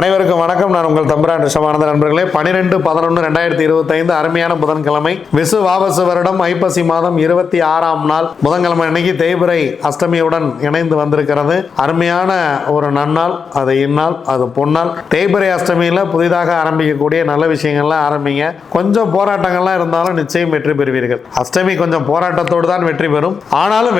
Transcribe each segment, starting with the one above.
அனைவருக்கும் வணக்கம். நான் உங்கள் தம்பிரான் ரிஷபானந்த நண்பர்களே. பனிரெண்டு பதினொன்று ரெண்டாயிரத்தி இருபத்தைந்து அருமையான புதன்கிழமை. விசு வாபசு வருடம் ஐப்பசி மாதம் இருபத்தி ஆறாம் நாள். புதன்கிழமை அன்னைக்கு தேய்பிரை அஷ்டமியுடன் இணைந்து வந்திருக்கிறது. அருமையான ஒரு நன்னாள் அது இந்நாள் அது பொன்னாள். தேய்பிரை அஷ்டமியில் புதிதாக ஆரம்பிக்கக்கூடிய நல்ல விஷயங்கள்லாம் ஆரம்பிங்க. கொஞ்சம் போராட்டங்கள்லாம் இருந்தாலும் நிச்சயம் வெற்றி பெறுவீர்கள். அஷ்டமி கொஞ்சம் போராட்டத்தோடு தான் வெற்றி பெறும். ஆனாலும்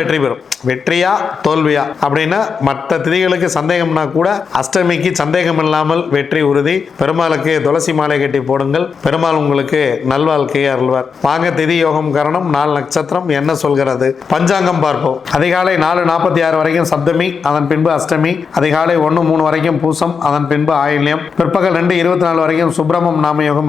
வெற்றி பெறும். வெற்றியா தோல்வியா? அப்படின்னா மற்ற திதிகளுக்கு சந்தேகம்னா கூட அஷ்டமிக்கு சந்தேகம் இல்லாமல் வெற்றி உறுதி. பெருமாளுக்கு துளசி மாலை கட்டி போடுங்கள். பெருமாள் உங்களுக்கு நல்வாழ்க்கையை அருள்வார். வாங்க திதி யோகம் காரணம் நாலு நட்சத்திரம் என்ன சொல்கிறது? பஞ்சாங்கம் பார்ப்போம். அதிகாலை நாலு நாற்பத்தி ஆறு வரைக்கும் சப்தமி அதன் பின்பு அஷ்டமி அதிகாலை ஒன்று மூணு வரைக்கும் பூசம் அதன் பின்பு ஆயில்யம். பிற்பகல் ரெண்டு இருபத்தி நாலு வரைக்கும் சுப்பிரமம் நாம யோகம்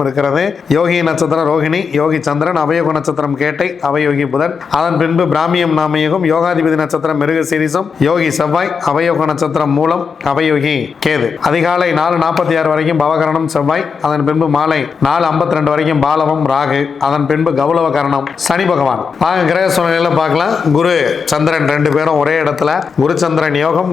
இருக்கிறது. யோகி நட்சத்திரம் ரோஹிணி யோகி சந்திரன் அவயோக நட்சத்திரம் கேட்டை அவயோகி புதன். அதன் பின்பு பிராமியம் நாமயோகம் யோகாதிபதி நட்சத்திரம் மிருக சீரிசம் யோகி செவ்வாய் அவயோக நட்சத்திரம் மூலம் அவயோகி கேது. அதிகாலை நாலு நாற்பத்தி ஆறு வரைக்கும் பவகரணம் செவ்வாய் அதன் பின்பு மாலை நாலு ஐம்பத்தி ரெண்டு வரைக்கும் பாலவம் ராகு அதன் பின்பு கௌலவ கரணம் சனி பகவான். வாங்க கிரக சூழ்நிலையில பார்க்கலாம். குரு சந்திரன் ரெண்டு பேரும் ஒரே இடத்துல. குரு சந்திரன் யோகம்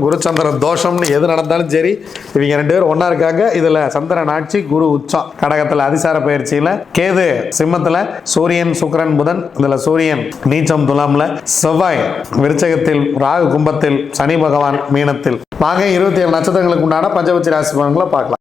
குரு சந்திரன் தோஷம்னு எது நடந்தாலும் சரி இவங்க ரெண்டு பேரும் ஒன்னா இருக்காங்க. இதுல சந்திரன் ஆட்சி குரு உச்சம். கடகத்துல அதிசார பயிற்சியில கேது சிம்மத்துல சூரியன் சுக்கரன் புதன் இதுல சூரியன் நீச்சம் துலாம்ல. செவ்வாய் விருச்சகத்தில் ராகு கும்பத்தில் சனி பகவான் மீனத்தில். வாங்க இருபத்தி ஏழு நட்சத்திரங்களுக்கு உண்டான பஞ்சபட்சி ராசி பலன்களை பார்க்கலாம்.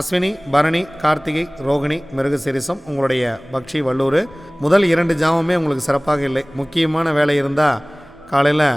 அஸ்வினி பரணி கார்த்திகை ரோகிணி மிருகசிரிசம் உங்களுடைய பக்ஷி வல்லூர். முதல் இரண்டு ஜாமமே உங்களுக்கு சிறப்பாக இல்லை. முக்கியமான வேலை இருந்தால் காலையில்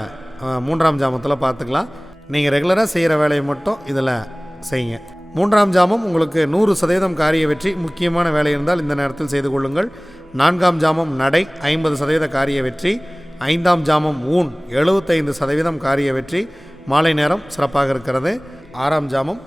மூன்றாம் ஜாமத்தில் பார்த்துக்கலாம். நீங்கள் ரெகுலராக செய்கிற வேலையை மட்டும் இதில் செய்யுங்க. மூன்றாம் ஜாமம் உங்களுக்கு நூறு சதவீதம் காரிய வெற்றி முக்கியமான வேலை இருந்தால் இந்த நேரத்தில் செய்து கொள்ளுங்கள். நான்காம் ஜாமம் நடை ஐம்பது சதவீத காரிய வெற்றி. ஐந்தாம் ஜாமம் ஊன் எழுபத்தைந்து சதவீதம் காரிய வெற்றி. மாலை நேரம் சிறப்பாக இருக்கிறது. ஆறாம் ஜாமம்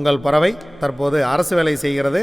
உங்கள் பறவை தற்போது அரசு வேலை செய்கிறது.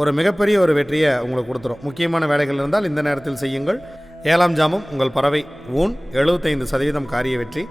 ஒரு மிகப்பெரிய ஒரு வெற்றியை உங்களுக்கு கொடுத்துரும். முக்கியமான வேலைகள் இருந்தால் இந்த நேரத்தில் செய்யுங்கள். ஏழாம் ஜாமம் உங்கள் பறவை ஊன் எழுபத்தைந்து சதவீதம் காரிய வெற்றி.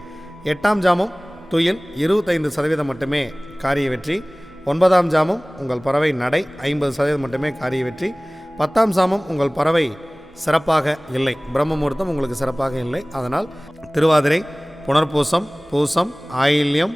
எட்டாம் ஜாமம் துயில் இருபத்தைந்து சதவீதம் மட்டுமே காரிய வெற்றி. ஒன்பதாம் ஜாமம் உங்கள் பறவை நடை ஐம்பது சதவீதம் மட்டுமே காரிய வெற்றி. பத்தாம் சாமம் உங்கள் பறவை சிறப்பாக இல்லை. பிரம்ம முகூர்த்தம் உங்களுக்கு சிறப்பாக இல்லை. அதனால் திருவாதிரை புனர்பூசம் பூசம் ஆயில்யம்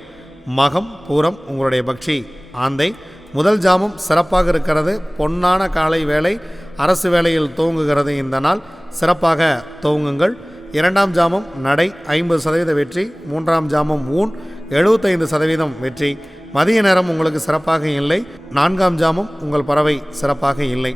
மகம் பூரம் உங்களுடைய பக்ஷி ஆந்தை. முதல் ஜாமம் சிறப்பாக இருக்கிறது. பொன்னான காலை வேலை அரசு வேலையில் துவங்குகிறது. இந்த நாள் சிறப்பாக துவங்குங்கள். இரண்டாம் ஜாமம் நடை ஐம்பது சதவீத வெற்றி. மூன்றாம் ஜாமம் ஊன் எழுபத்தைந்து சதவீதம் வெற்றி. மதிய நேரம் உங்களுக்கு சிறப்பாக இல்லை. நான்காம் ஜாமம் உங்கள் பறவை சிறப்பாக இல்லை.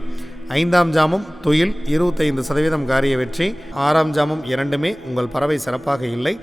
ஐந்தாம் ஜாமம் துயில் இருபத்தைந்து சதவீதம் காரிய வெற்றி. ஆறாம் ஜாமம் இரண்டுமே உங்கள் பறவை சிறப்பாக இல்லை.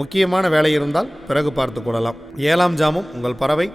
முக்கியமான வேலை இருந்தால் பிறகு பார்த்து கொள்ளலாம். ஏழாம் ஜாமம் உங்கள் பறவை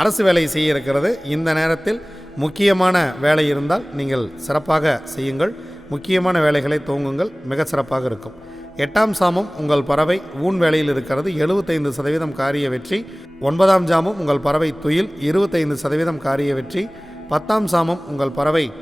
அரசு வேலை செய்ய இருக்கிறது. இந்த நேரத்தில் முக்கியமான வேலை இருந்தால் நீங்கள் சிறப்பாக செய்யுங்கள். முக்கியமான வேலைகளை துவங்குங்கள். மிக சிறப்பாக இருக்கும். எட்டாம் சாமம் உங்கள் பறவை ஊன் வேலையில் இருக்கிறது. எழுபத்தைந்து சதவீதம் காரிய வெற்றி. ஒன்பதாம் ஜாமம் உங்கள் பறவை துயில். இருபத்தைந்து சதவீதம் காரிய வெற்றி. பத்தாம் சாமம் உங்கள் பறவை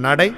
நடை.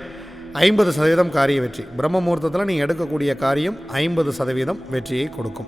ஐம்பது சதவீதம் காரிய வெற்றி. பிரம்ம முகூர்த்தத்தில் நீங்கள் எடுக்கக்கூடிய காரியம் ஐம்பது சதவீதம் வெற்றியை கொடுக்கும்.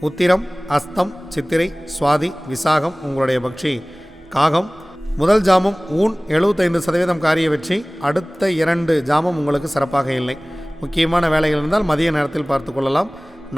உத்திரம் அஸ்தம் சித்திரை சுவாதி விசாகம் உங்களுடைய பக்ஷி காகம் முதல் ஜாமம் ஊன் எழுபத்தைந்து சதவீதம் காரிய வெற்றி. அடுத்த இரண்டு ஜாமம் உங்களுக்கு சிறப்பாக இல்லை. முக்கியமான வேலைகள் இருந்தால் மதிய நேரத்தில் பார்த்து கொள்ளலாம்.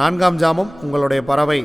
நான்காம் ஜாமம் உங்களுடைய பறவை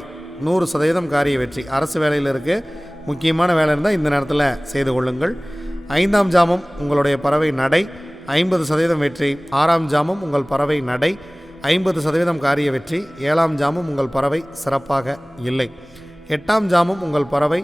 நூறு சதவீதம் காரிய வெற்றி. அரசு வேலையில் இருக்குது முக்கியமான வேலை இருந்தால் இந்த நேரத்தில் செய்து கொள்ளுங்கள். ஐந்தாம் ஜாமம் உங்களுடைய பறவை நடை. ஐம்பது சதவீதம் வெற்றி. ஆறாம் ஜாமம் உங்கள் பறவை நடை. ஐம்பது சதவீதம் காரிய வெற்றி. ஏழாம் ஜாமம் உங்கள் பறவை சிறப்பாக இல்லை. எட்டாம் ஜாமம் உங்கள் பறவை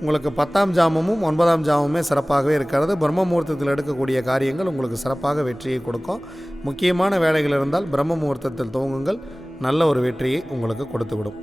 உங்களுக்கு பத்தாம் ஜாமமும் ஒன்பதாம் ஜாமமே சிறப்பாகவே இருக்கிறது. பிரம்ம முகூர்த்தத்தில் எடுக்கக்கூடிய காரியங்கள் உங்களுக்கு சிறப்பாக வெற்றியை கொடுக்கும். முக்கியமான வேலைகள் இருந்தால் பிரம்ம முகூர்த்தத்தில் துவங்குங்கள். நல்ல ஒரு வெற்றியை உங்களுக்கு கொடுத்துவிடும்.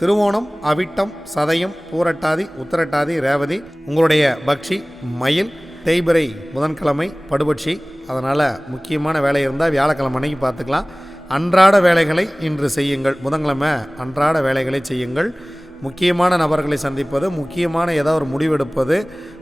திருவோணம் அவிட்டம் சதயம் பூரட்டாதி உத்தரட்டாதி ரேவதி உங்களுடைய பக்ஷி மயில் தேய்பிரை புதன்கிழமை படுபட்சி. அதனால் முக்கியமான வேலை இருந்தால் வியாழக்கிழமை அன்னைக்கு பார்த்துக்கலாம். அன்றாட வேலைகளை இன்று செய்யுங்கள். புதன்கிழமை அன்றாட வேலைகளை செய்யுங்கள். முக்கியமான நபர்களை சந்திப்பது முக்கியமான ஏதோ ஒரு முடிவெடுப்பது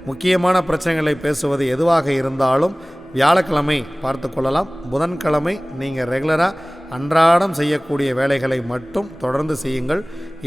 முக்கியமான பிரச்சனைகளை பேசுவது எதுவாக இருந்தாலும் வியாழக்கிழமை பார்த்து கொள்ளலாம். புதன்கிழமை நீங்கள் ரெகுலராக அன்றாடம் செய்யக்கூடிய வேலைகளை மட்டும் தொடர்ந்து செய்யுங்கள்.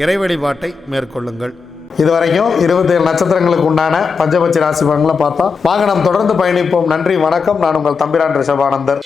இறை வழிபாட்டை மேற்கொள்ளுங்கள். இதுவரைக்கும் இருபத்தேழு நட்சத்திரங்களுக்கு உண்டான பஞ்சபட்சி ராசி பலன்களை பார்த்தோம் வாங்க நாம் தொடர்ந்து பயணிப்போம். நன்றி வணக்கம். நான் உங்கள் தம்பிரான் ரிஷபானந்தர்.